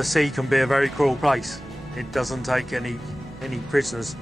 the sea can be a very cruel place. It doesn't take any any prisoners.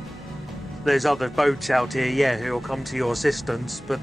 There's other boats out here, yeah, who will come to your assistance, but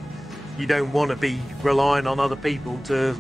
you don't want to be relying on other people to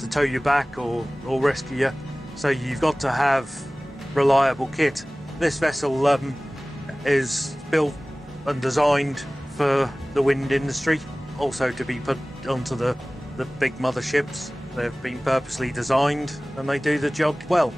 to tow you back or, or rescue you. So you've got to have reliable kit. This vessel um, is built and designed for the wind industry, also to be put onto the, the big motherships. They've been purposely designed and they do the job well.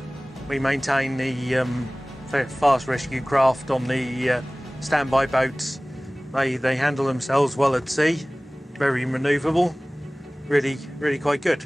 We maintain the um, fast rescue craft on the uh, standby boats. They, they handle themselves well at sea, very manoeuvrable, really, really quite good.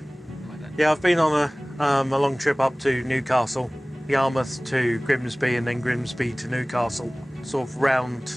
Yeah, I've been on a, um, a long trip up to Newcastle, Yarmouth to Grimsby, and then Grimsby to Newcastle. Sort of round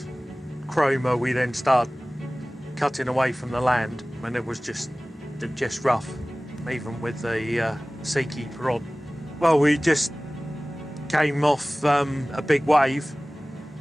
Cromer, we then start cutting away from the land, and it was just just rough, even with the uh, seakeeper rod. Well, we just came off um, a big wave.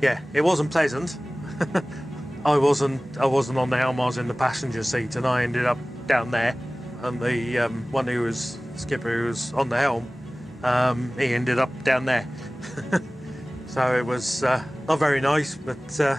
Yeah, it wasn't pleasant. I wasn't I wasn't on the helm. I was in the passenger seat, and I ended up down there. And the um, one who was skipper who was on the helm, um, he ended up down there. so it was uh, not very nice, but uh,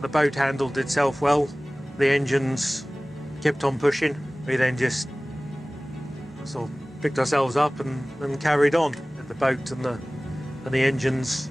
the boat handled itself well. The engines kept on pushing. We then just sort of picked ourselves up and, and carried on. The boat and the and the engines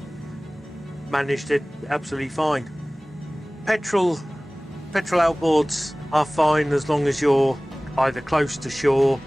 managed it absolutely fine. Petrol petrol outboards are fine as long as you're either close to shore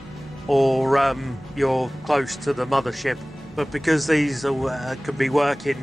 or um, you're close to the mothership. But because these are, uh, can be working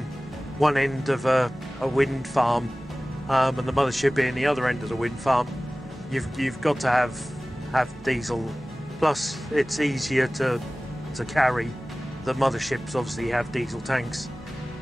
one end of a, a wind farm um, and the mothership being the other end of the wind farm, you've you've got to have have diesel. Plus, it's easier to to carry. The motherships obviously have diesel tanks,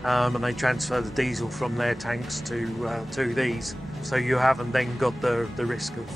um, and they transfer the diesel from their tanks to uh, to these. So you haven't then got the the risk of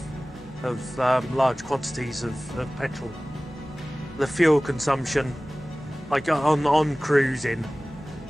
of um, large quantities of, of petrol. The fuel consumption, like on on cruising,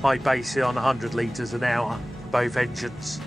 I base it on 100 litres an hour both engines.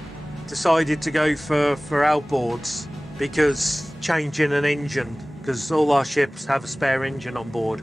Decided to go for for outboards because changing an engine, because all our ships have a spare engine on board.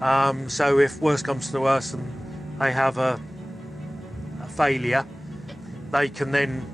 Um, so if worse comes to worse and they have a, a failure, they can then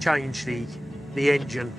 change the the engine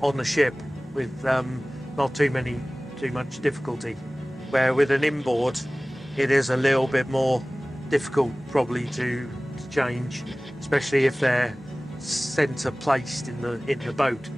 on the ship with um, not too many too much difficulty. Where with an inboard, it is a little bit more difficult probably to, to change, especially if they're centre placed in the in the boat,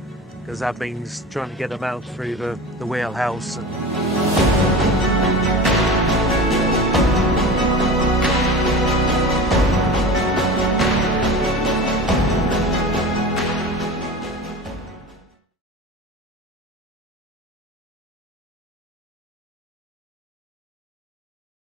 because that means trying to get them out through the, the wheelhouse. And...